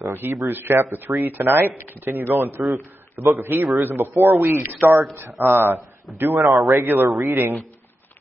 So Hebrews chapter 3 tonight. Continue going through the book of Hebrews. And before we start uh, doing our regular reading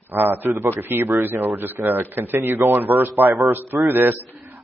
uh, through the book of Hebrews, you know, we're just going to continue going verse by verse through this.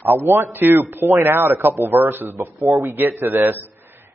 I want to point out a couple verses before we get to this.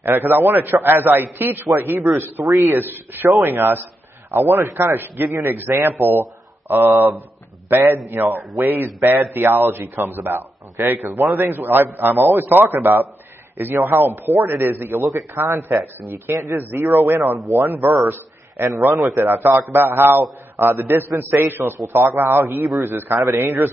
And because I want to, as I teach what Hebrews 3 is showing us, I want to kind of give you an example of bad, you know, ways bad theology comes about. Okay? Because one of the things i am always talking about is, you know, how important it is that you look at context and you can't just zero in on one verse and run with it. I've talked about how uh, the dispensationalists will talk about how Hebrews is kind of a dangerous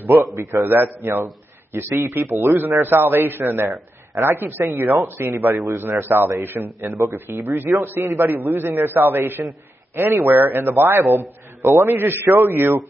book because that's, you know, you see people losing their salvation in there. And I keep saying you don't see anybody losing their salvation in the book of Hebrews. You don't see anybody losing their salvation anywhere in the Bible. But let me just show you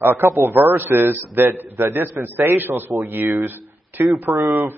a couple verses that the dispensationalists will use to prove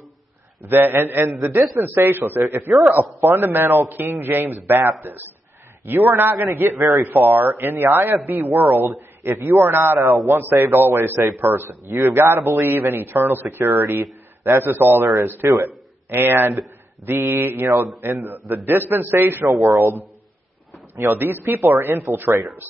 that, and, and the dispensationalists, if you're a fundamental King James Baptist, you are not going to get very far in the IFB world if you are not a once saved, always saved person. You've got to believe in eternal security. That's just all there is to it. And the, you know, in the dispensational world, you know, these people are infiltrators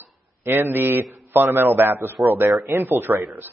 in the fundamental Baptist world. They are infiltrators.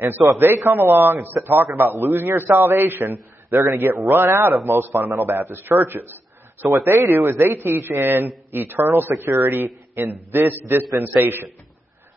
And so if they come along and start talking about losing your salvation, they're going to get run out of most fundamental Baptist churches. So what they do is they teach in eternal security in this dispensation.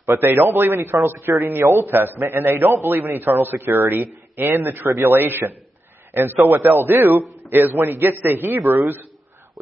But they don't believe in eternal security in the Old Testament, and they don't believe in eternal security in the tribulation. And so what they'll do is when he gets to Hebrews,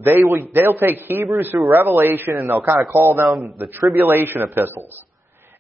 they will, they'll take Hebrews through Revelation and they'll kind of call them the tribulation epistles.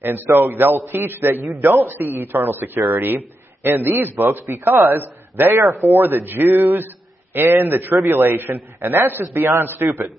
And so they'll teach that you don't see eternal security in these books because they are for the Jews in the tribulation, and that's just beyond stupid.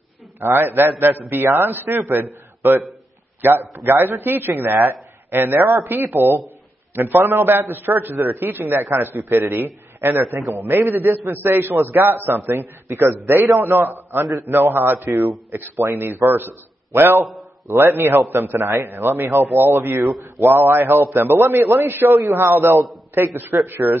Alright? That, that's beyond stupid, but guys are teaching that, and there are people in fundamental Baptist churches that are teaching that kind of stupidity, and they're thinking, well, maybe the dispensationalists got something because they don't know, under, know how to explain these verses. Well, let me help them tonight, and let me help all of you while I help them. But let me, let me show you how they'll take the scriptures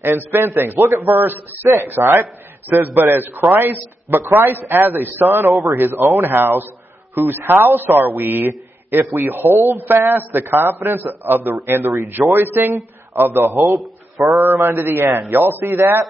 and spin things. Look at verse 6, alright? It says, But as Christ, but Christ as a son over his own house, whose house are we, if we hold fast the confidence of the, and the rejoicing of the hope firm unto the end. Y'all see that?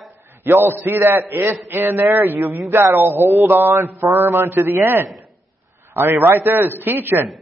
Y'all see that if in there, you, you gotta hold on firm unto the end. I mean, right there is teaching.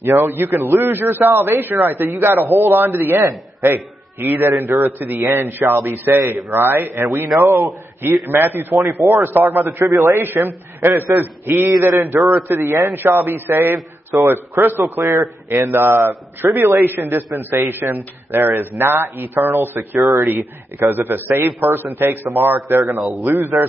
You know, you can lose your salvation right there. You gotta hold on to the end. Hey, he that endureth to the end shall be saved, right? And we know he, Matthew 24 is talking about the tribulation, and it says, he that endureth to the end shall be saved. So it's crystal clear in the tribulation dispensation, there is not eternal security because if a saved person takes the mark, they're going to lose their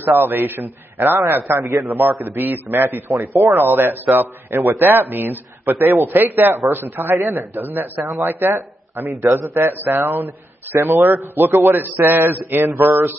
salvation. And I don't have time to get into the mark of the beast, Matthew 24 and all that stuff and what that means, but they will take that verse and tie it in there. Doesn't that sound like that? I mean, doesn't that sound similar? Look at what it says in verse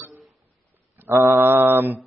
um,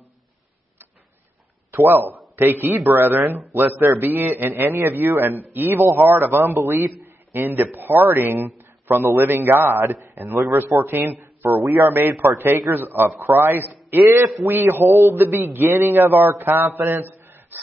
12. Take heed, brethren, lest there be in any of you an evil heart of unbelief in departing from the living God. And look at verse 14. For we are made partakers of Christ if we hold the beginning of our confidence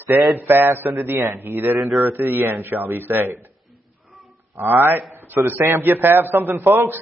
steadfast unto the end. He that endureth to the end shall be saved. Alright? So does Sam Gipp have something, folks?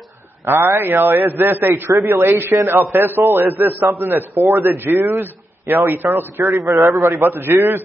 Alright, you know, is this a tribulation epistle? Is this something that's for the Jews? you know, eternal security for everybody but the Jews?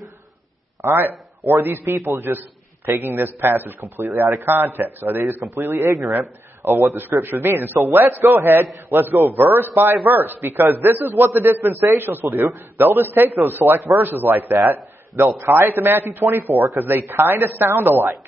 Alright? Or are these people just taking this passage completely out of context? Are they just completely ignorant of what the scriptures mean? And so let's go ahead, let's go verse by verse, because this is what the dispensationalists will do. They'll just take those select verses like that, they'll tie it to Matthew 24, because they kind of sound alike.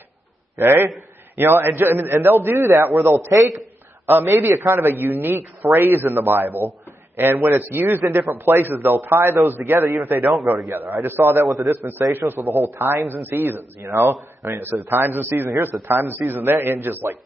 Okay? You know, and, and they'll do that where they'll take uh, maybe a kind of a unique phrase in the Bible, and when it's used in different places, they'll tie those together even if they don't go together. I just saw that with the dispensationalists with the whole times and seasons, you know? I mean, it the times and season here, it's the times and season there, and just like,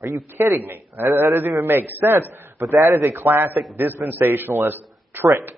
are you kidding me? That, doesn't even make sense, but that is a classic dispensationalist trick.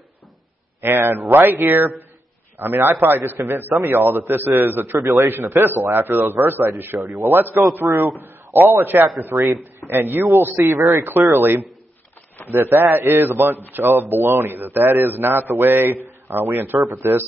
And right here, I mean, I probably just convinced some of y'all that this is a tribulation epistle after those verses I just showed you. Well, let's go through all of chapter 3, and you will see very clearly that that is a bunch of baloney, that that is not the way uh, we interpret this.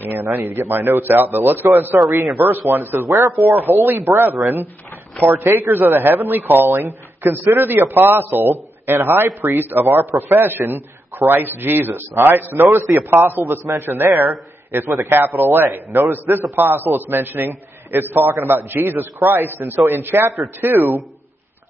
And I need to get my notes out, but let's go ahead and start reading in verse 1. It says, Wherefore, holy brethren, partakers of the heavenly calling, consider the apostle and high priest of our profession, Christ Jesus. Alright, so notice the apostle that's mentioned there is with a capital A. Notice this apostle it's mentioning, it's talking about Jesus Christ. And so in chapter 2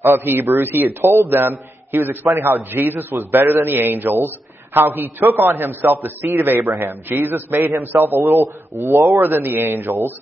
of Hebrews, he had told them, he was explaining how Jesus was better than the angels, how he took on himself the seed of Abraham. Jesus made himself a little lower than the angels.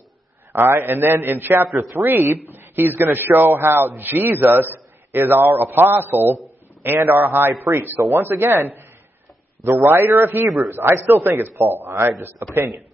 Alright, and then in chapter 3, he's going to show how Jesus is our apostle and our high priest. So once again, the writer of Hebrews, I still think it's Paul. Alright, just opinion.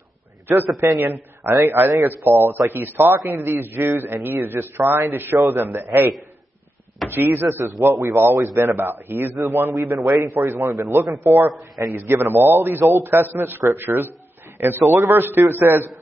Just opinion. I think, I think it's Paul. It's like he's talking to these Jews and he is just trying to show them that, hey, Jesus is what we've always been about. He's the one we've been waiting for. He's the one we've been looking for. And he's given them all these Old Testament scriptures. And so look at verse 2. It says,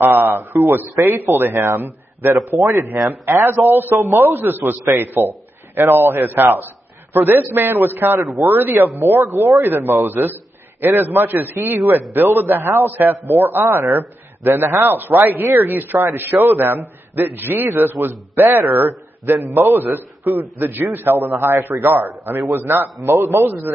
uh, who was faithful to him that appointed him, as also Moses was faithful in all his house. For this man was counted worthy of more glory than Moses, inasmuch as he who hath builded the house hath more honor than the house. Right here, he's trying to show them that Jesus was better than Moses, who the Jews held in the highest regard. I mean, it was not, Mo, Moses and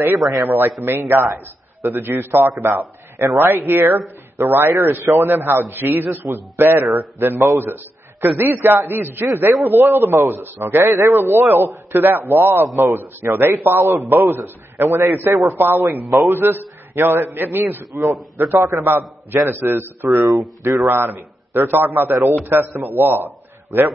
Abraham were like the main guys that the Jews talked about. And right here, the writer is showing them how Jesus was better than Moses. Because these guys, these Jews, they were loyal to Moses, okay? They were loyal to that law of Moses. You know, they followed Moses. And when they say we're following Moses, you know, it, it means, you know, they're talking about Genesis through Deuteronomy. They're talking about that Old Testament law. That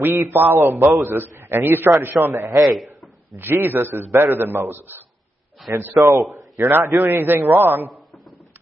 we follow Moses, and he's trying to show them that, hey, Jesus is better than Moses. And so, you're not doing anything wrong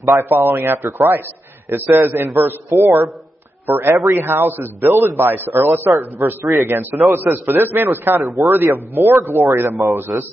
by following after Christ. It says in verse 4, for every house is builded by, or let's start verse 3 again. So note it says, For this man was counted worthy of more glory than Moses,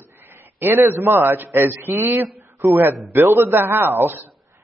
inasmuch as he who hath builded the house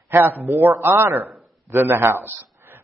hath more honor than the house.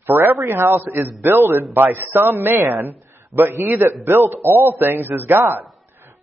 For every house is builded by some man, but he that built all things is God.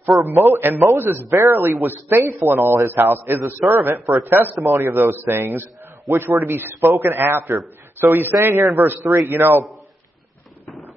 For Mo- and Moses verily was faithful in all his house as a servant for a testimony of those things which were to be spoken after. So he's saying here in verse 3, you know,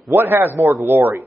what has more glory?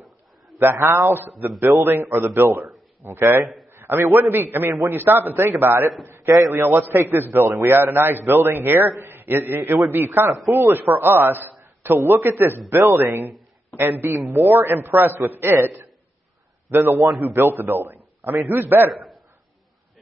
The house, the building, or the builder? Okay? I mean, wouldn't it be, I mean, when you stop and think about it, okay, you know, let's take this building. We had a nice building here. It, it, it would be kind of foolish for us to look at this building and be more impressed with it than the one who built the building. I mean, who's better?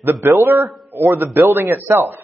The builder or the building itself?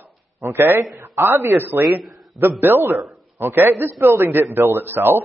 Okay? Obviously, the builder. Okay? This building didn't build itself.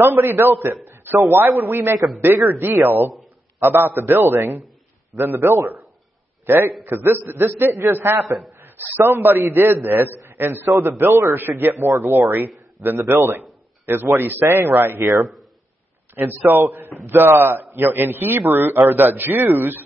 Somebody built it. So why would we make a bigger deal about the building than the builder? Okay? Because this, this didn't just happen. Somebody did this, and so the builder should get more glory than the building, is what he's saying right here. And so the, you know, in Hebrew, or the Jews,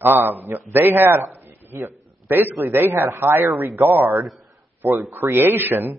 um, you know, they had, you know, basically they had higher regard for the creation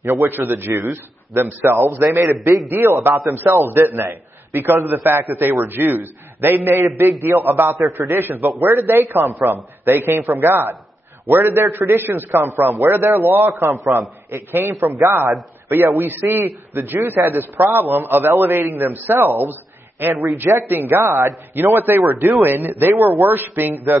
you know, which are the Jews themselves. They made a big deal about themselves, didn't they? Because of the fact that they were Jews. They made a big deal about their traditions. But where did they come from? They came from God. Where did their traditions come from? Where did their law come from? It came from God. But yet we see the Jews had this problem of elevating themselves and rejecting God. You know what they were doing? They were worshiping the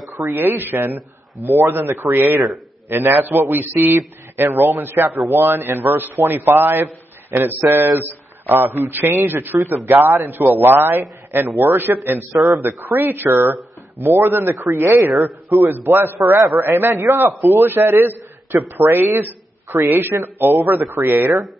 creation more than the Creator. And that's what we see in Romans chapter 1 and verse 25, and it says, uh, who changed the truth of God into a lie and worshiped and served the creature more than the creator who is blessed forever. Amen. You know how foolish that is to praise creation over the creator?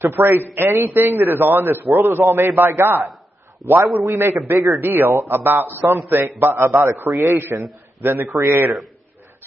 To praise anything that is on this world, it was all made by God. Why would we make a bigger deal about something, about a creation than the creator?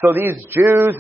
So these Jews,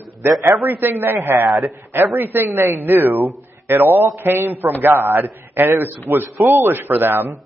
everything they had, everything they knew, it all came from God, and it was foolish for them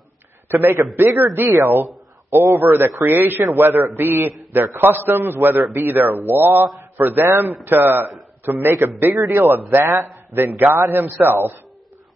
to make a bigger deal over the creation, whether it be their customs, whether it be their law, for them to, to make a bigger deal of that than God Himself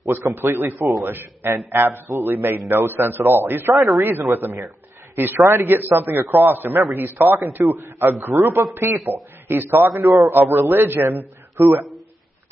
was completely foolish and absolutely made no sense at all. He's trying to reason with them here. He's trying to get something across. Remember, he's talking to a group of people. He's talking to a, a religion who,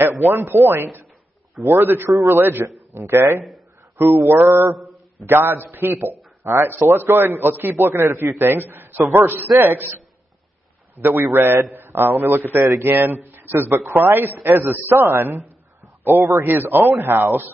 at one point, were the true religion. Okay? Who were God's people. Alright, so let's go ahead and let's keep looking at a few things. So verse 6 that we read, uh, let me look at that again. It says, But Christ as a son over his own house,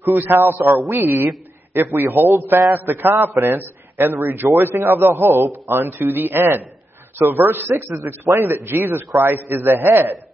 whose house are we, if we hold fast the confidence and the rejoicing of the hope unto the end. So verse 6 is explaining that Jesus Christ is the head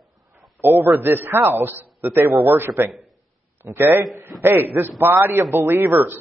over this house that they were worshiping. Okay? Hey, this body of believers,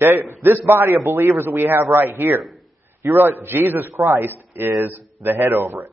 okay, this body of believers that we have right here, you realize Jesus Christ is the head over it.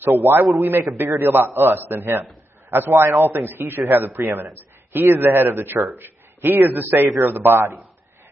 So why would we make a bigger deal about us than Him? That's why in all things He should have the preeminence. He is the head of the church. He is the Savior of the body.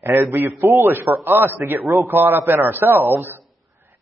And it'd be foolish for us to get real caught up in ourselves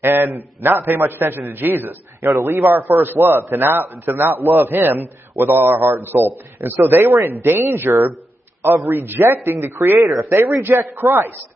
and not pay much attention to Jesus. You know, to leave our first love, to not, to not love Him with all our heart and soul. And so they were in danger of rejecting the Creator. If they reject Christ,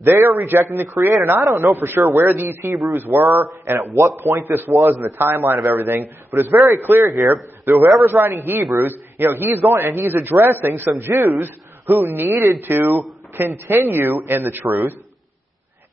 they are rejecting the Creator. And I don't know for sure where these Hebrews were and at what point this was in the timeline of everything, but it's very clear here that whoever's writing Hebrews, you know, he's going and he's addressing some Jews who needed to continue in the truth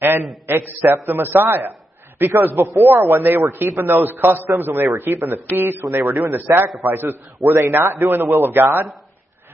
and accept the Messiah. Because before, when they were keeping those customs, when they were keeping the feasts, when they were doing the sacrifices, were they not doing the will of God?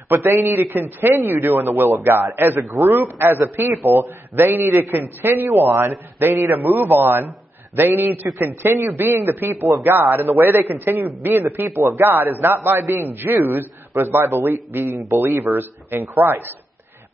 But they need to continue doing the will of God. As a group, as a people, they need to continue on. They need to move on. They need to continue being the people of God. And the way they continue being the people of God is not by being Jews, but is by being believers in Christ.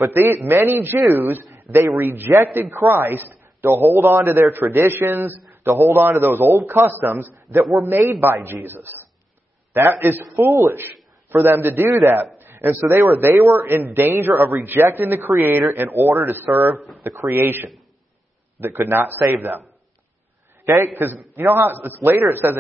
But the, many Jews, they rejected Christ to hold on to their traditions, to hold on to those old customs that were made by Jesus. That is foolish for them to do that. And so they were, they were in danger of rejecting the Creator in order to serve the creation that could not save them. Okay? Because you know how, it's later it says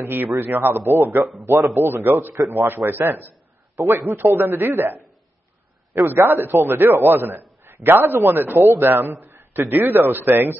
It was God that told them to do it, wasn't it? God's the one that told them to do those things.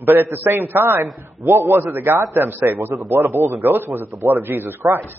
But at the same time, what was it that got them saved? Was it the blood of bulls and goats? was it the blood of Jesus Christ?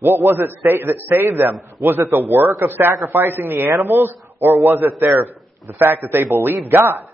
What was it that saved them? Was it the work of sacrificing the animals? Or was it their, the fact that they believed God?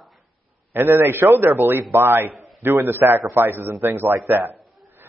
And then they showed their belief by doing the sacrifices and things like that.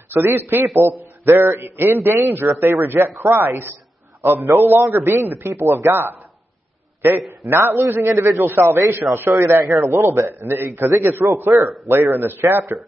So these people, they're in danger if they reject Christ of no longer being the people of God. Okay? Not losing individual salvation. I'll show you that here in a little bit. Because it gets real clear later in this chapter.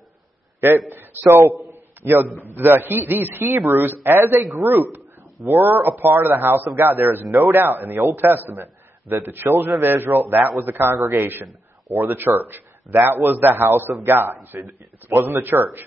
Okay? So, you know, the, these Hebrews, as a group, were a part of the house of God. There is no doubt in the Old Testament that the children of Israel, that was the congregation or the church. That was the house of God. Say, it wasn't the church.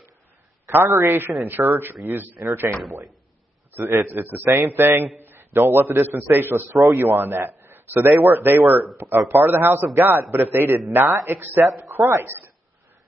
Congregation and church are used interchangeably. It's, it's, it's the same thing. Don't let the dispensationalists throw you on that. So they were, they were a part of the house of God, but if they did not accept Christ,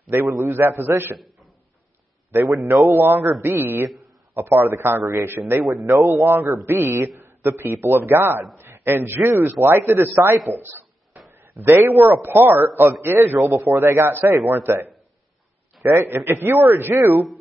they would lose that position. They would no longer be a part of the congregation. They would no longer be the people of God. And Jews, like the disciples, they were a part of Israel before they got saved, weren't they? Okay? If, if you were a Jew,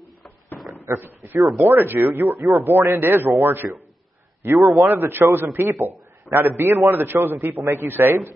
if, if you were born a Jew, you were, you were born into Israel, weren't you? You were one of the chosen people. Now, did being one of the chosen people make you saved?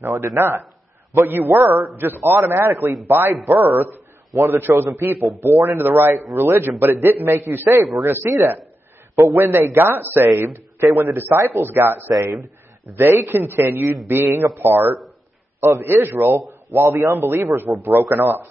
No, it did not. But you were just automatically, by birth, one of the chosen people, born into the right religion, but it didn't make you saved. We're going to see that. But when they got saved, okay, when the disciples got saved, they continued being a part of Israel while the unbelievers were broken off.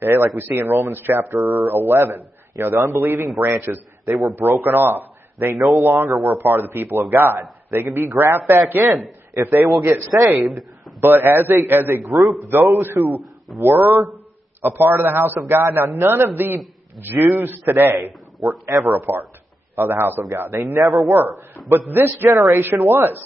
Okay, like we see in Romans chapter 11. You know, the unbelieving branches, they were broken off. They no longer were a part of the people of God. They can be grafted back in if they will get saved, but as a, as a group, those who were a part of the house of God, now none of the Jews today were ever a part of the house of God. They never were. But this generation was.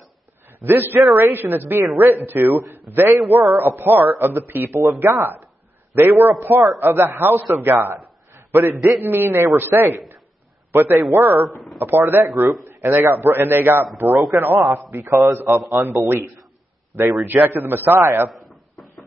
This generation that's being written to, they were a part of the people of God. They were a part of the house of God. But it didn't mean they were saved. But they were a part of that group, and they got and they got broken off because of unbelief. They rejected the Messiah,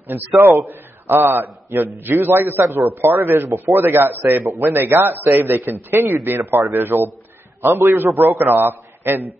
and so uh, you know, Jews like the disciples were a part of Israel before they got saved, but when they got saved, they continued being a part of Israel. Unbelievers were broken off, and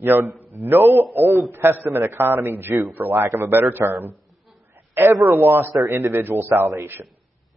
you know, no Old Testament economy Jew, for lack of a better term, ever lost their individual salvation.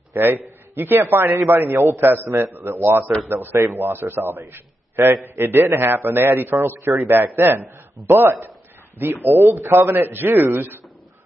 Okay? You can't find anybody in the Old Testament that lost their, that was saved and lost their salvation. Okay? It didn't happen. They had eternal security back then. But the Old Covenant Jews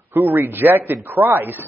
who rejected Christ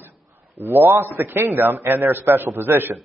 lost the kingdom and their special position.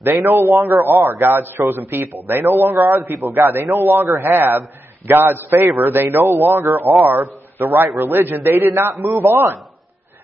They no longer are God's chosen people. They no longer are the people of God. They no longer have God's favor. They no longer are the right religion. They did not move on.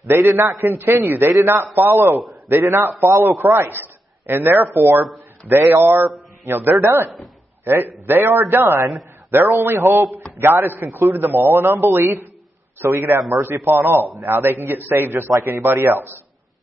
They did not continue. They did not follow, they did not follow Christ. And therefore, they are, you know, they're done. Okay? They are done. Their only hope, God has concluded them all in unbelief, so He can have mercy upon all. Now they can get saved just like anybody else.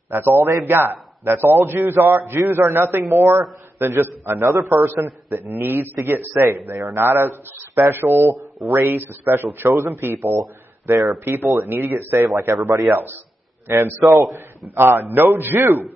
That's all they've got. That's all Jews are. Jews are nothing more than just another person that needs to get saved. They are not a special race, a special chosen people. They are people that need to get saved like everybody else. And so, uh, no Jew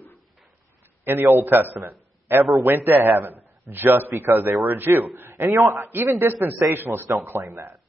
in the Old Testament ever went to heaven just because they were a Jew. And you know, even dispensationalists don't claim that.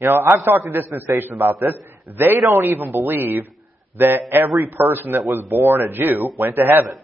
You know, I've talked to dispensationalists about this. They don't even believe that every person that was born a Jew went to heaven.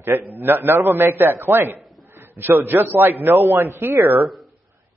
Okay? None of them make that claim. So just like no one here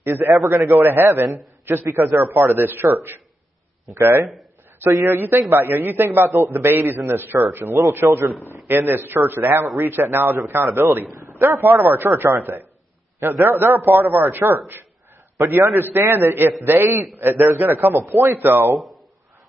is ever going to go to heaven just because they're a part of this church. Okay? So, you know, you think about, you know, you think about the, the babies in this church and little children in this church that haven't reached that knowledge of accountability. They're a part of our church, aren't they? You know, they're, they're a part of our church. But you understand that if they, uh, there's going to come a point though,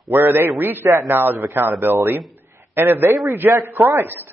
where they reach that knowledge of accountability, and if they reject Christ,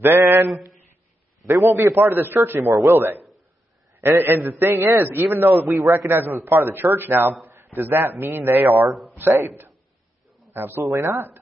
then they won't be a part of this church anymore, will they? And, and the thing is, even though we recognize them as part of the church now, does that mean they are saved? Absolutely not.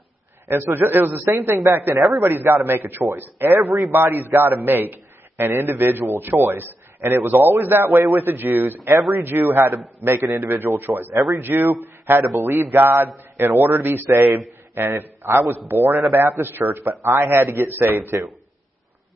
And so it was the same thing back then. Everybody's got to make a choice. Everybody's got to make an individual choice. And it was always that way with the Jews. Every Jew had to make an individual choice. Every Jew had to believe God in order to be saved. And if I was born in a Baptist church, but I had to get saved too.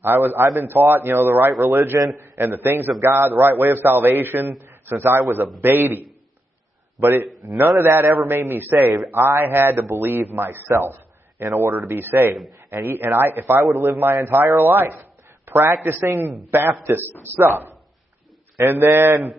I was, I've been taught, you know, the right religion and the things of God, the right way of salvation since I was a baby. But it, none of that ever made me saved. I had to believe myself in order to be saved. And, he, and I, if I would have lived my entire life practicing Baptist stuff, and then,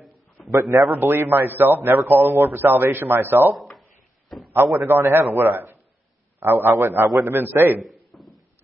but never believe myself, never call the Lord for salvation myself, I wouldn't have gone to heaven, would I? I, I wouldn't, I wouldn't have been saved.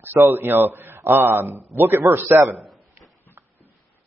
So, you know, um, look at verse 7.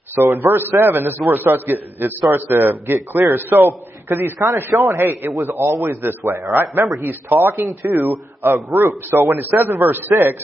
So in verse 7, this is where it starts to get, it starts to get clear. So, because he's kind of showing, hey, it was always this way, alright? Remember, he's talking to a group. So when it says in verse 6,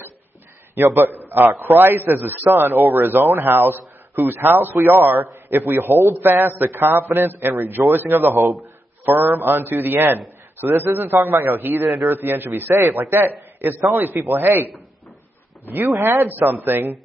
you know, but uh, Christ as a son over his own house, whose house we are, if we hold fast the confidence and rejoicing of the hope, firm unto the end. So this isn't talking about, you know, he that endureth the end shall be saved. Like that, it's telling these people, hey, you had something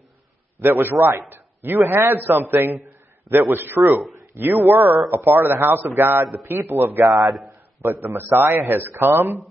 that was right. You had something that was true. You were a part of the house of God, the people of God, but the Messiah has come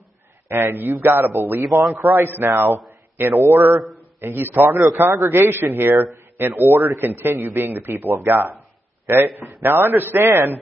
and you've got to believe on Christ now in order, and he's talking to a congregation here, in order to continue being the people of God. Okay? Now understand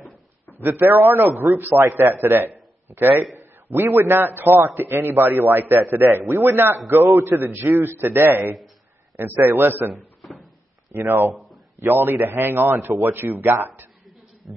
that there are no groups like that today. Okay? We would not talk to anybody like that today. We would not go to the Jews today and say, listen, you know, y'all need to hang on to what you've got.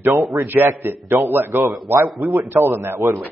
Don't reject it. Don't let go of it. Why? We wouldn't tell them that, would we?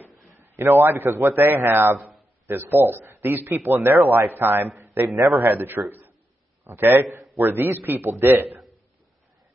You know why? Because what they have is false. These people in their lifetime, they've never had the truth. Okay? Where these people did.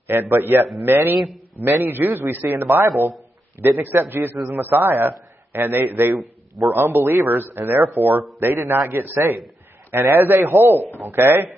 And, but yet many, many Jews we see in the Bible didn't accept Jesus as the Messiah and they, they were unbelievers and therefore they did not get saved. And as a whole, okay,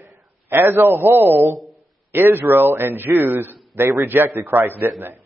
as a whole, Israel and Jews, they rejected Christ, didn't they?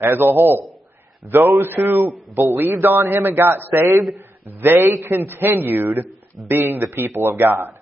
As a whole. Those who believed on Him and got saved, they continued being the people of God.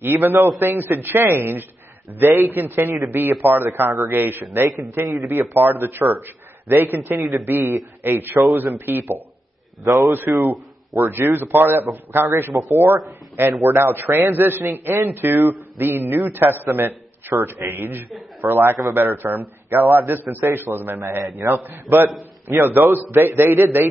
Even though things had changed, they continue to be a part of the congregation. They continue to be a part of the church. They continue to be a chosen people. Those who were Jews a part of that congregation before, and we're now transitioning into the New Testament church age, for lack of a better term. Got a lot of dispensationalism in my head, you know. But, you know, those, they, they did, they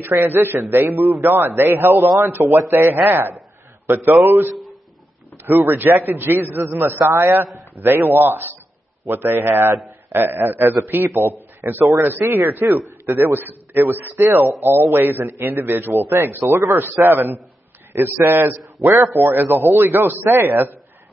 transitioned, they moved on, they held on to what they had. But those who rejected Jesus as the Messiah, they lost what they had as a people. And so we're going to see here too that it was it was still always an individual thing. So look at verse 7. It says, Wherefore, as the Holy Ghost saith,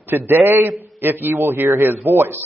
Today, if ye will hear his voice.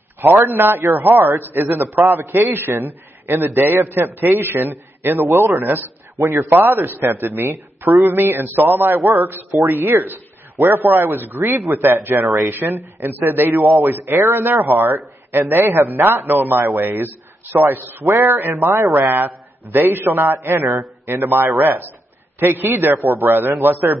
Harden not your hearts as in the provocation in the day of temptation in the wilderness, when your fathers tempted me, proved me, and saw my works forty years. Wherefore I was grieved with that generation, and said, They do always err in their heart, and they have not known my ways. So I swear in my wrath, they shall not enter into my rest. Take heed therefore, brethren, lest there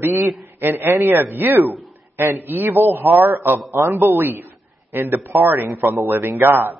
be in any of you an evil heart of unbelief in departing from the living God.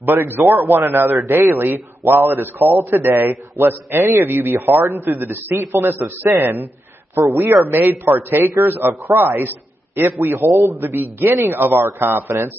But exhort one another daily while it is called today, lest any of you be hardened through the deceitfulness of sin, for we are made partakers of Christ if we hold the beginning of our confidence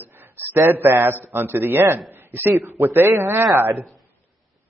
steadfast unto the end. You see, what they had,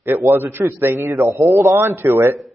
it was the truth. They needed to hold on to it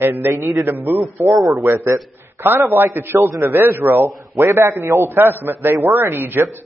and they needed to move forward with it. Kind of like the children of Israel, way back in the Old Testament, they were in Egypt,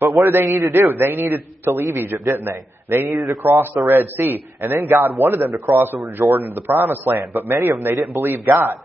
but what did they need to do? They needed to leave Egypt, didn't they? They needed to cross the Red Sea. And then God wanted them to cross over Jordan to the Promised Land. But many of them, they didn't believe God.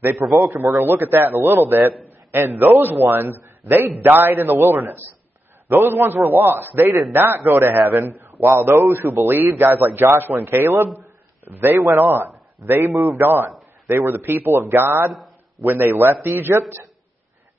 They provoked him. We're going to look at that in a little bit. And those ones, they died in the wilderness. Those ones were lost. They did not go to heaven, while those who believed, guys like Joshua and Caleb, they went on. They moved on. They were the people of God when they left Egypt,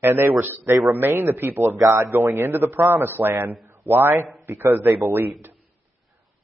and they were, they remained the people of God going into the promised land. Why? Because they believed.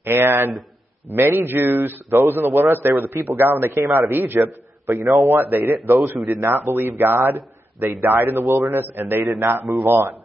And many Jews, those in the wilderness, they were the people of God when they came out of Egypt, but you know what? They didn't, those who did not believe God, they died in the wilderness and they did not move on.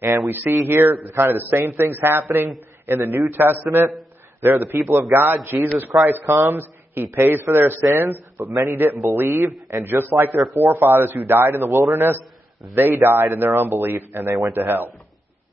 And we see here kind of the same things happening in the New Testament. They're the people of God. Jesus Christ comes. He pays for their sins, but many didn't believe. And just like their forefathers who died in the wilderness, they died in their unbelief and they went to hell.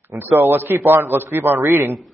And so let's keep on, let's keep on reading.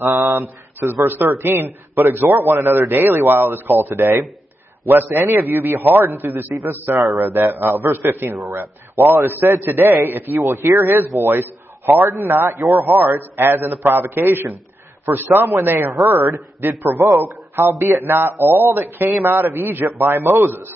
Um, says verse 13, but exhort one another daily while it is called today, lest any of you be hardened through the deceitfulness. Sorry, I read that. Uh, verse 15 is where we're at. While it is said today, if you will hear his voice, harden not your hearts as in the provocation. For some, when they heard, did provoke, howbeit not all that came out of Egypt by Moses.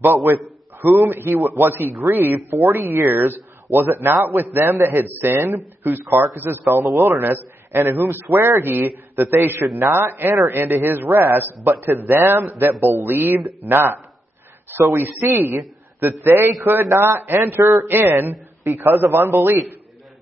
But with whom he was he grieved forty years, was it not with them that had sinned, whose carcasses fell in the wilderness, and in whom sware he that they should not enter into his rest, but to them that believed not. So we see that they could not enter in because of unbelief.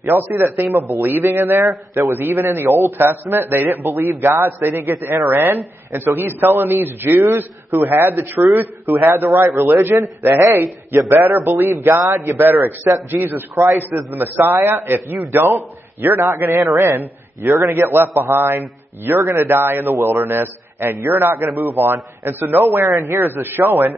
Y'all see that theme of believing in there that was even in the Old Testament? They didn't believe God, so they didn't get to enter in. And so he's telling these Jews who had the truth, who had the right religion, that hey, you better believe God, you better accept Jesus Christ as the Messiah. If you don't, you're not going to enter in. You're going to get left behind. You're going to die in the wilderness and you're not going to move on. And so nowhere in here is this showing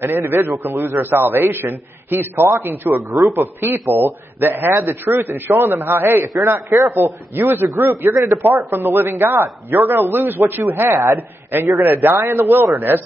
an individual can lose their salvation. He's talking to a group of people that had the truth and showing them how, hey, if you're not careful, you as a group, you're going to depart from the living God. You're going to lose what you had and you're going to die in the wilderness.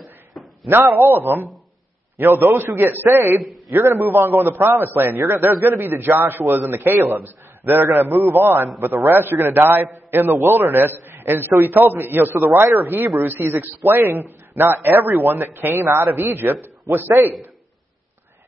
Not all of them. You know, those who get saved, you're going to move on going to the promised land. You're going to, there's going to be the Joshuas and the Calebs that are going to move on, but the rest you're going to die in the wilderness. And so he tells me, you know, so the writer of Hebrews, he's explaining not everyone that came out of Egypt was saved.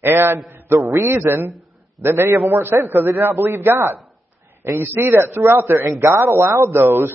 And the reason that many of them weren't saved because they did not believe God. And you see that throughout there. And God allowed those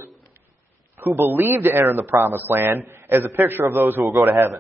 who believed to enter in the promised land as a picture of those who will go to heaven.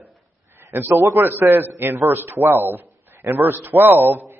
And so look what it says in verse 12. In verse 12,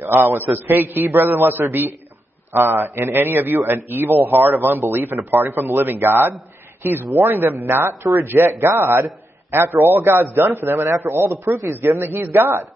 uh, it says, Take heed, brethren, lest there be uh, in any of you an evil heart of unbelief and departing from the living God. He's warning them not to reject God after all God's done for them and after all the proof He's given that He's God.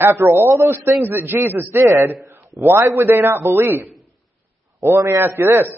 After all those things that Jesus did, why would they not believe? Well, let me ask you this.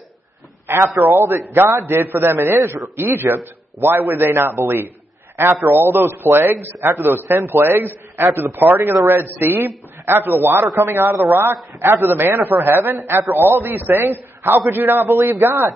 After all that God did for them in Israel, Egypt, why would they not believe? After all those plagues, after those ten plagues, after the parting of the Red Sea, after the water coming out of the rock, after the manna from heaven, after all these things, how could you not believe God?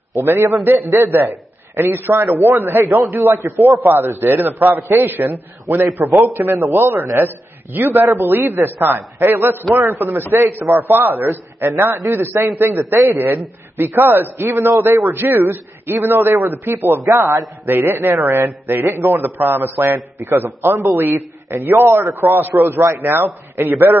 Well, many of them didn't, did they? And he's trying to warn them, hey, don't do like your forefathers did in the provocation when they provoked him in the wilderness. You better believe this time. Hey, let's learn from the mistakes of our fathers and not do the same thing that they did because even though they were Jews, even though they were the people of God, they didn't enter in, they didn't go into the promised land because of unbelief and y'all are at a crossroads right now, and you better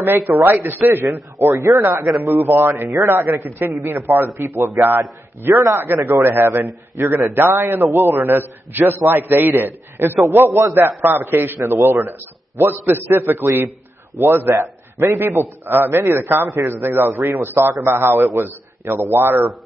make the right decision, or you're not going to move on, and you're not going to continue being a part of the people of God. You're not going to go to heaven. You're going to die in the wilderness, just like they did. And so what was that provocation in the wilderness? What specifically was that? Many people, uh, many of the commentators and things I was reading was talking about how it was, you know, the water,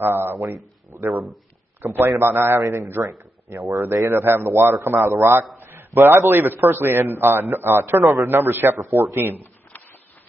uh, when he, they were complaining about not having anything to drink, you know, where they ended up having the water come out of the rock. But I believe it's personally in, uh, uh, turn over to Numbers chapter 14.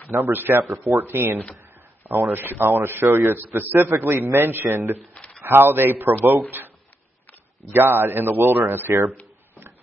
Numbers chapter 14. I want to, sh- I want to show you, it specifically mentioned how they provoked God in the wilderness here.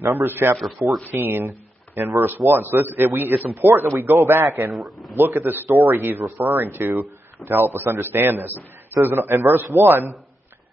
Numbers chapter 14 in verse 1. So it, we, it's important that we go back and look at the story he's referring to to help us understand this. Says in, verse 1,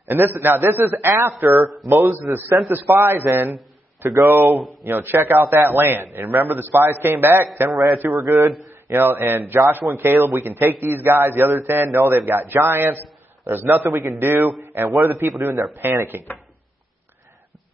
and this, now this is after Moses has sent the spies in to go, you know, check out that land. And remember the spies came back, ten were bad, two were good, you know, and Joshua and Caleb, we can take these guys, the other ten, no, they've got giants, there's nothing we can do, and what are the people doing? They're panicking.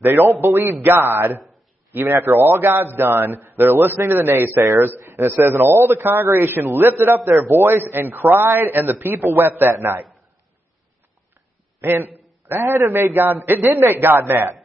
They don't believe God, even after all God's done, they're listening to the naysayers, and it says, and all the congregation lifted up their voice and cried, and the people wept that night. Man, that had to made God, it did make God mad.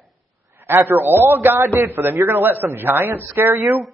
After all God did for them, you're going to let some giants scare you?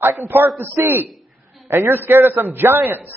I can part the sea. And you're scared of some giants.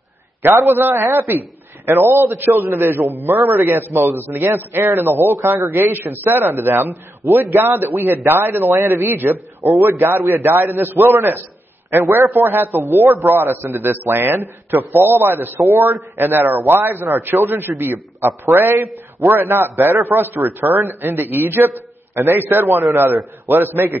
God was not happy. And all the children of Israel murmured against Moses and against Aaron and the whole congregation said unto them, Would God that we had died in the land of Egypt, or would God we had died in this wilderness? And wherefore hath the Lord brought us into this land to fall by the sword, and that our wives and our children should be a prey? Were it not better for us to return into Egypt? And they said one to another, Let us make a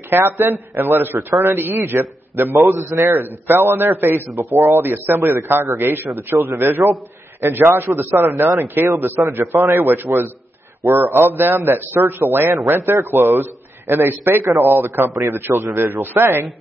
captain, and let us return unto Egypt. Then Moses and Aaron fell on their faces before all the assembly of the congregation of the children of Israel. And Joshua the son of Nun and Caleb the son of Jephunneh, which was were of them that searched the land, rent their clothes, and they spake unto all the company of the children of Israel, saying,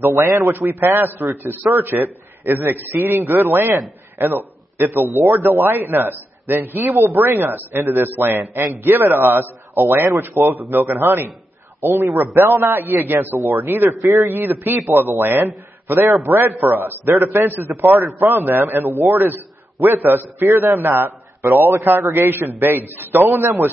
The land which we passed through to search it is an exceeding good land, and if the Lord delight in us, then he will bring us into this land and give it to us a land which flows with milk and honey. Only rebel not ye against the Lord, neither fear ye the people of the land, for they are bread for us. Their defense is departed from them, and the Lord is with us. Fear them not. But all the congregation bade stone them with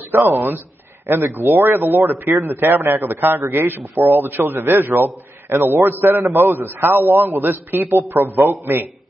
stones, and the glory of the Lord appeared in the tabernacle of the congregation before all the children of Israel. And the Lord said unto Moses, How long will this people provoke me?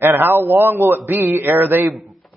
And how long will it be ere they,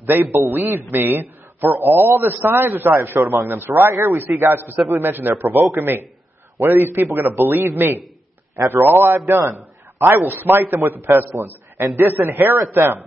they believe me? for all the signs which I have showed among them. So right here we see God specifically mentioned they're provoking me. When are these people going to believe me? After all I've done, I will smite them with the pestilence and disinherit them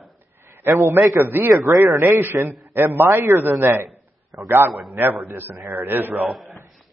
and will make of thee a greater nation and mightier than they. Now God would never disinherit Israel.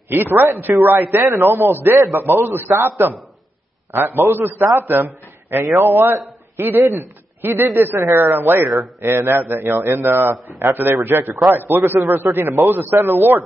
He threatened to right then and almost did, but Moses stopped them. Right? Moses stopped them, and you know what? He didn't. He did disinherit them later, and that, you know, in the, after they rejected Christ. Look at this in verse 13. And Moses said to the Lord,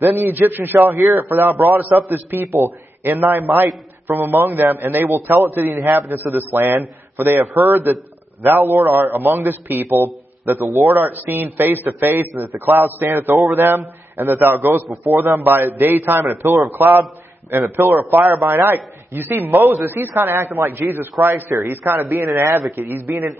Then the Egyptians shall hear it, for thou broughtest up this people in thy might from among them, and they will tell it to the inhabitants of this land, for they have heard that thou, Lord, art among this people, that the Lord art seen face to face, and that the cloud standeth over them, and that thou goest before them by daytime in a pillar of cloud, and a pillar of fire by night. You see Moses, he's kind of acting like Jesus Christ here. He's kind of being an advocate. He's being an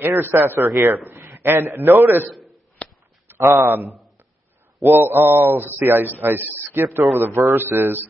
intercessor here. And notice, um, well, oh, see, I, I skipped over the verses.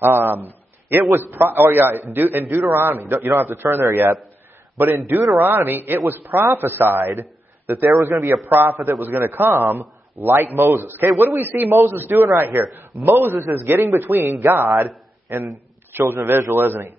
Um, it was, pro- oh yeah, in Deuteronomy, you don't have to turn there yet, but in Deuteronomy, it was prophesied that there was going to be a prophet that was going to come like Moses. Okay, what do we see Moses doing right here? Moses is getting between God and children of Israel, isn't he?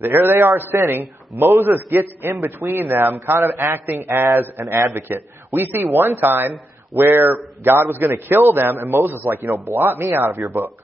Here they are sinning. Moses gets in between them, kind of acting as an advocate. We see one time where God was going to kill them, and Moses like, you know, blot me out of your book.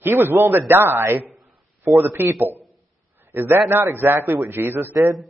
He was willing to die for the people. Is that not exactly what Jesus did?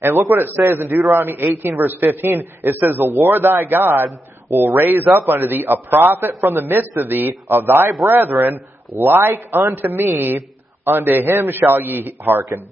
And look what it says in Deuteronomy 18 verse 15. It says, The Lord thy God will raise up unto thee a prophet from the midst of thee, of thy brethren, like unto me, unto him shall ye hearken.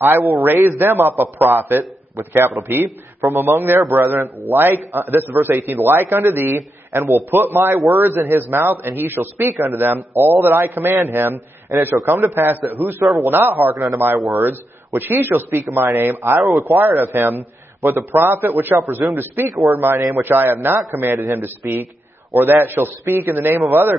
I will raise them up a prophet, with a capital P, from among their brethren, like, uh, this is verse 18, like unto thee, and will put my words in his mouth, and he shall speak unto them all that I command him. And it shall come to pass that whosoever will not hearken unto my words, which he shall speak in my name, I will require it of him. But the prophet which shall presume to speak a word in my name, which I have not commanded him to speak, or that shall speak in the name of other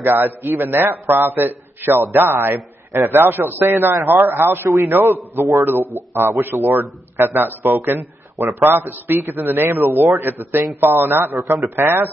gods, even that prophet shall die. And if thou shalt say in thine heart, how shall we know the word the, uh, which the Lord hath not spoken? When a prophet speaketh in the name of the Lord, if the thing follow not nor come to pass,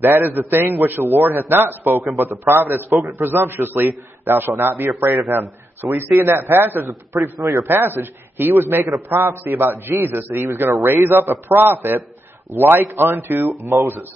that is the thing which the Lord hath not spoken, but the prophet hath spoken it presumptuously, thou shalt not be afraid of him. So we see in that passage, a pretty familiar passage, he was making a prophecy about Jesus, that he was going to raise up a prophet like unto Moses.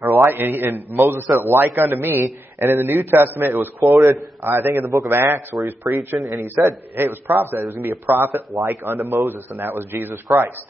Or like, and, Moses said, like unto me. And in the New Testament, it was quoted, I think in the book of Acts, where he was preaching, and he said, hey, it was prophesied, it was going to be a prophet like unto Moses, and that was Jesus Christ.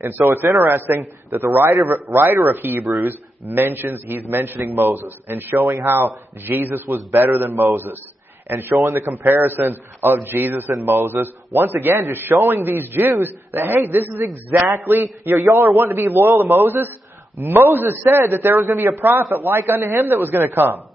And so it's interesting that the writer, writer of Hebrews mentions, he's mentioning Moses and showing how Jesus was better than Moses and showing the comparisons of Jesus and Moses. Once again, just showing these Jews that, hey, this is exactly, you know, y'all are wanting to be loyal to Moses. Moses said that there was going to be a prophet like unto him that was going to come,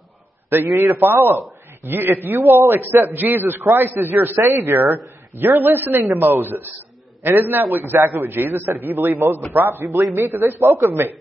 that you need to follow. You, if you all accept Jesus Christ as your Savior, you're listening to Moses. And isn't that exactly what Jesus said? If you believe Moses and the prophets, you believe me because they spoke of me.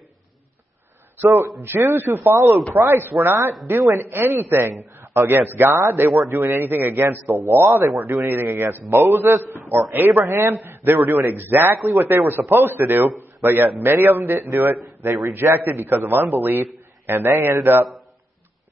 So Jews who followed Christ were not doing anything against God. They weren't doing anything against the law. They weren't doing anything against Moses or Abraham. They were doing exactly what they were supposed to do, but yet many of them didn't do it. They rejected because of unbelief, and they ended up,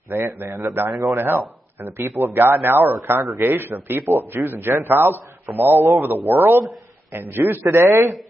they, they ended up dying and going to hell. And the people of God now are a congregation of people, Jews and Gentiles, from all over the world, and Jews today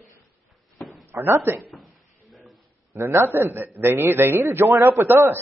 are nothing. They're nothing. They need, they need to join up with us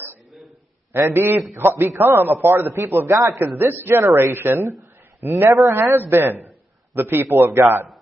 and be, become a part of the people of God because this generation never has been the people of God.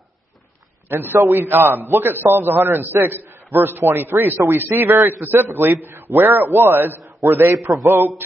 And so we um, look at Psalms 106, verse 23. So we see very specifically where it was where they provoked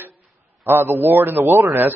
uh, the Lord in the wilderness.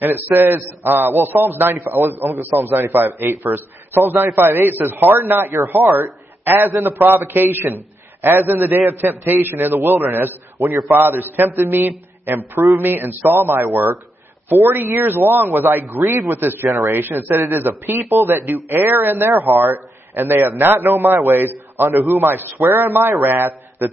And it says, uh, well, Psalms 95, I'll look at Psalms 95, 8 first. Psalms 95, 8 says, Harden not your heart as in the provocation, as in the day of temptation in the wilderness, when your fathers tempted me and proved me and saw my work. Forty years long was I grieved with this generation and said, It is a people that do err in their heart, and they have not known my ways, unto whom I swear in my wrath that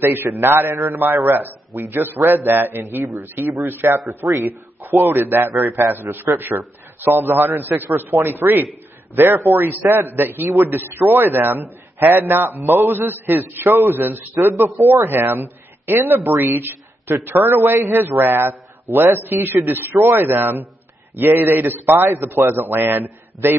they should not enter into my rest. We just read that in Hebrews. Hebrews chapter 3 quoted that very passage of scripture. Psalms 106 verse 23. Therefore he said that he would destroy them had not Moses his chosen stood before him in the breach to turn away his wrath, lest he should destroy them. Yea, they despised the pleasant land. They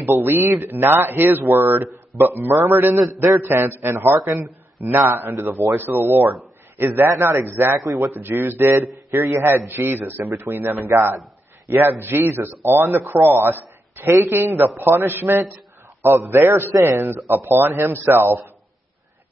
believed not his word, but murmured in the, their tents and hearkened not unto the voice of the Lord. Is that not exactly what the Jews did? Here you had Jesus in between them and God. You have Jesus on the cross taking the punishment of their sins upon himself,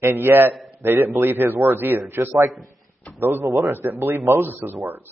and yet they didn't believe his words either. Just like those in the wilderness didn't believe Moses' words.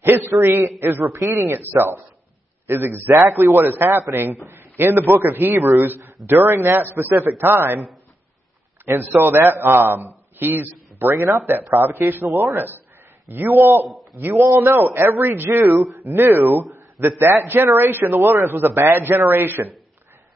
History is repeating itself, is exactly what is happening in the book of Hebrews during that specific time. And so that, um, he's bringing up that provocation of the wilderness. You all, you all know, every Jew knew that that generation in the wilderness was a bad generation.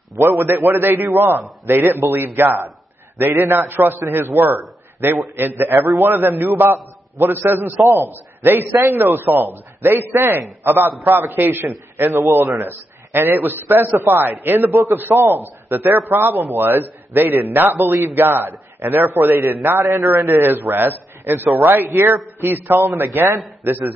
What, would they, what did they do wrong? They didn't believe God. They did not trust in His Word. They were, every one of them knew about what it says in Psalms. They sang those Psalms. They sang about the provocation in the wilderness. And it was specified in the book of Psalms that their problem was they did not believe God. And therefore they did not enter into His rest. And so right here, He's telling them again, this is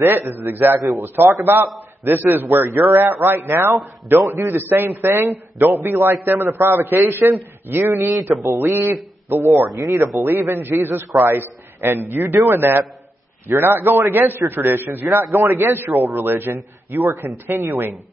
it. This is exactly what was talked about. This is where you're at right now. Don't do the same thing. Don't be like them in the provocation. You need to believe the Lord. You need to believe in Jesus Christ, and you doing that You're not going against your traditions. You're not going against your old religion. You are continuing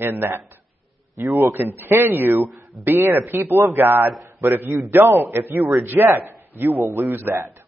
in that. You will continue being a people of God, but if you don't, if you reject, you will lose that.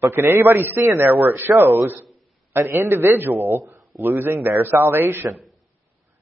But can anybody see in there where it shows an individual losing their salvation?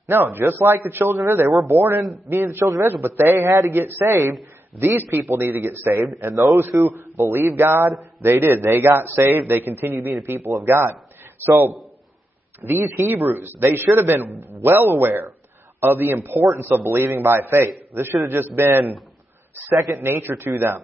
No, just like the children of Israel, they were born in being the children of Israel, but they had to get saved. These people need to get saved, and those who believe God, they did. They got saved. They continue being the people of God. So, these Hebrews, they should have been well aware of the importance of believing by faith. This should have just been second nature to them.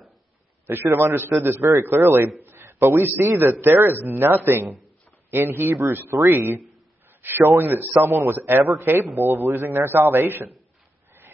They should have understood this very clearly. But we see that there is nothing in Hebrews 3 showing that someone was ever capable of losing their salvation.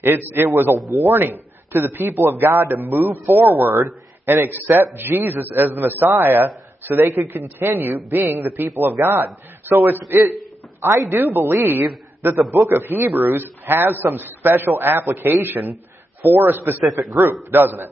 It's, it was a warning to the people of God to move forward and accept Jesus as the Messiah so they could continue being the people of God. So it's, it, I do believe that the book of Hebrews has some special application for a specific group, doesn't it?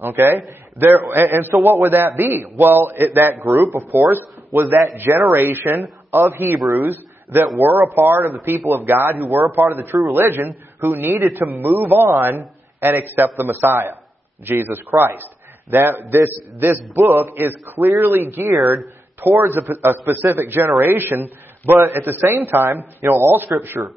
Okay? There, and so what would that be? Well, it, that group, of course, was that generation of Hebrews that were a part of the people of God, who were a part of the true religion, who needed to move on and accept the Messiah, Jesus Christ. That this, this book is clearly geared towards a, a specific generation, but at the same time, you know, all scripture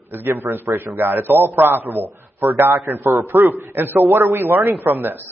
is given for inspiration of God. It's all profitable for doctrine, for reproof. And so what are we learning from this?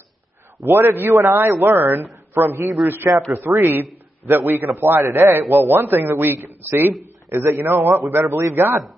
What have you and I learned from Hebrews chapter 3 that we can apply today? Well, one thing that we see is that, you know what, we better believe God.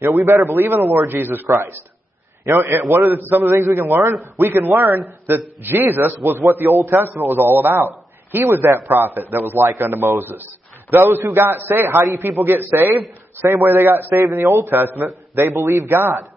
You know, we better believe in the Lord Jesus Christ. You know, what are some of the things we can learn? We can learn that Jesus was what the Old Testament was all about. He was that prophet that was like unto Moses. Those who got saved, how do people get saved? Same way they got saved in the Old Testament, they believe God.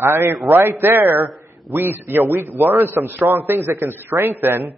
I mean, right there, we, you know, we learn some strong things that can strengthen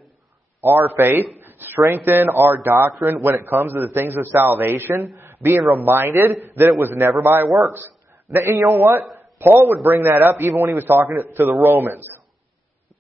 our faith, strengthen our doctrine when it comes to the things of salvation, being reminded that it was never by works. And you know what? Paul would bring that up even when he was talking to the Romans.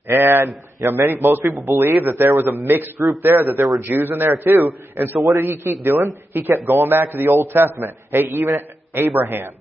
And, you know, many, most people believe that there was a mixed group there, that there were Jews in there too. And so what did he keep doing? He kept going back to the Old Testament. Hey, even Abraham,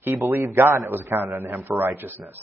he believed God and it was accounted unto him for righteousness.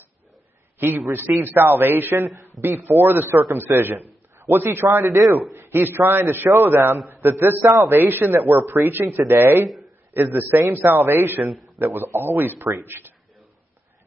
He received salvation before the circumcision. What's he trying to do? He's trying to show them that this salvation that we're preaching today is the same salvation that was always preached.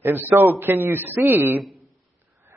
And so can you see,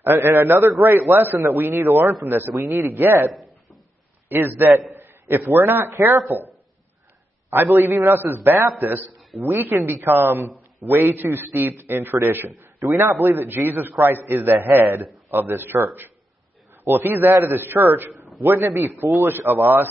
and another great lesson that we need to learn from this, that we need to get, is that if we're not careful, I believe even us as Baptists, we can become way too steeped in tradition. Do we not believe that Jesus Christ is the head of this church? Well, if He's the head of this church, wouldn't it be foolish of us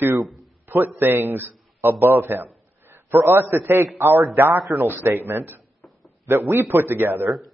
to put things above Him? For us to take our doctrinal statement that we put together,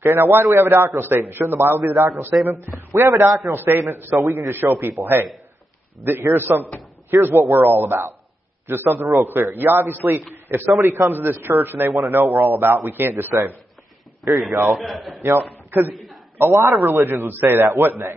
okay, now why do we have a doctrinal statement? Shouldn't the Bible be the doctrinal statement? We have a doctrinal statement so we can just show people, hey, here's some, here's what we're all about. Just something real clear. You obviously, if somebody comes to this church and they want to know what we're all about, we can't just say, here you go. You know, because a lot of religions would say that, wouldn't they?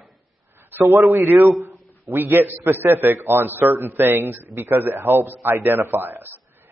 So what do we do? We get specific on certain things because it helps identify us.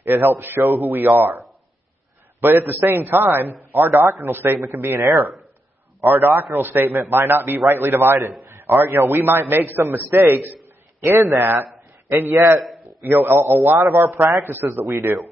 It helps show who we are. But at the same time, our doctrinal statement can be an error. Our doctrinal statement might not be rightly divided. Our, you know, we might make some mistakes in that, and yet, you know, a, a lot of our practices that we do,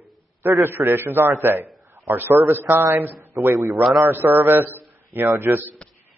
they're just traditions, aren't they? our service times, the way we run our service, you know, just,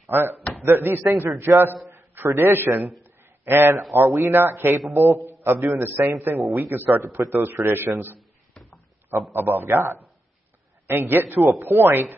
uh, the, these things are just tradition. And are we not capable of doing the same thing where we can start to put those traditions ab- above God? And get to a point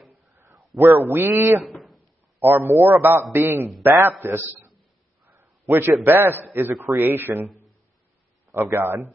where we are more about being Baptist, which at best is a creation of God.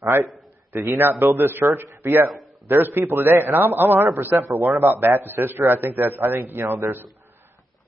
Right? Did He not build this church? But yet, there's people today, and I'm, I'm 100% for learning about Baptist history. I think that's, I think, you know, there's,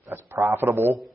that's profitable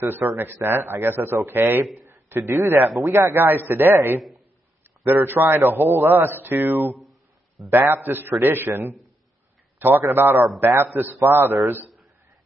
to a certain extent. I guess that's okay to do that. But we got guys today that are trying to hold us to Baptist tradition, talking about our Baptist fathers,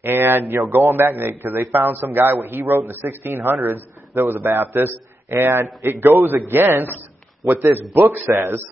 and, you know, going back, because they found some guy, what he wrote in the 1600s that was a Baptist, and it goes against what this book says,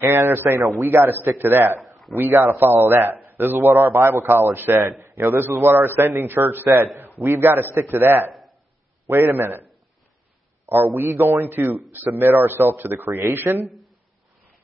and they're saying, no, we gotta stick to that. We gotta follow that. This is what our Bible college said. You know, this is what our sending church said. We've gotta stick to that. Wait a minute. Are we going to submit ourselves to the creation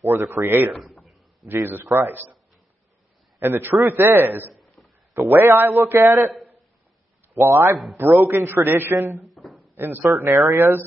or the creator, Jesus Christ? And the truth is, the way I look at it, while I've broken tradition in certain areas,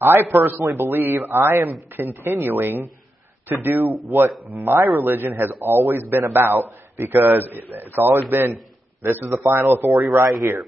I personally believe I am continuing to do what my religion has always been about because it's always been, this is the final authority right here.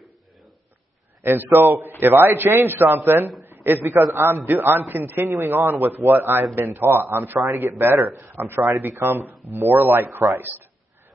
And so, if I change something, it's because I'm do, I'm continuing on with what I've been taught. I'm trying to get better. I'm trying to become more like Christ.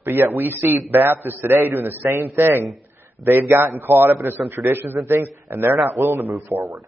But yet we see Baptists today doing the same thing. They've gotten caught up into some traditions and things, and they're not willing to move forward.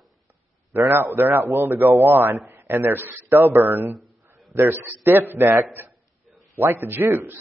They're not, they're not willing to go on, and they're stubborn, they're stiff-necked, like the Jews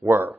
were,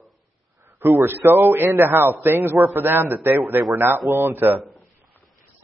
who were so into how things were for them that they, they were not willing to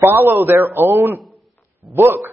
follow their own book,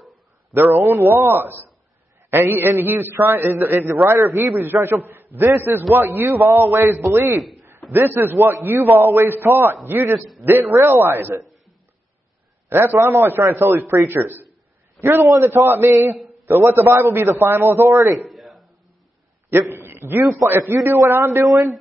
their own laws. And he, and he was trying, and the, and the writer of Hebrews is trying to show them, this is what you've always believed. This is what you've always taught. You just didn't realize it. And that's what I'm always trying to tell these preachers. You're the one that taught me to let the Bible be the final authority. If you, if you do what I'm doing,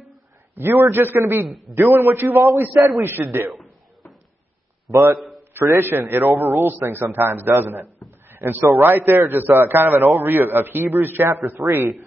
you are just going to be doing what you've always said we should do. But tradition, it overrules things sometimes, doesn't it? And so right there, just uh, kind of an overview of Hebrews chapter 3,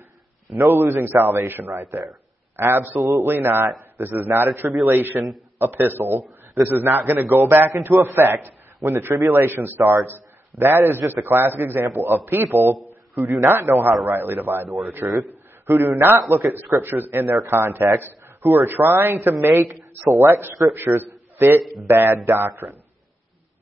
no losing salvation right there. Absolutely not. This is not a tribulation epistle. This is not going to go back into effect when the tribulation starts. That is just a classic example of people who do not know how to rightly divide the word of truth, who do not look at scriptures in their context, who are trying to make select scriptures fit bad doctrine.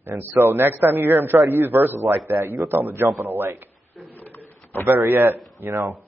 And so next time you hear them try to use verses like that, you go tell them to jump in a lake. Or better yet, you know,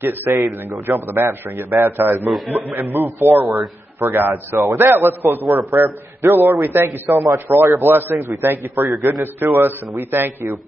get saved and then go jump in the baptistry and get baptized move, and move forward for God. So with that, let's close the word of prayer. Dear Lord, we thank you so much for all your blessings. We thank you for your goodness to us and we thank you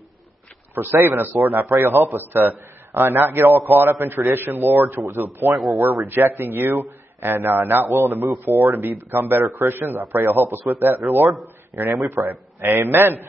for saving us, Lord. And I pray you'll help us to uh, not get all caught up in tradition, Lord, to, to the point where we're rejecting you and uh, not willing to move forward and be, become better Christians. I pray you'll help us with that, dear Lord. In your name we pray. Amen.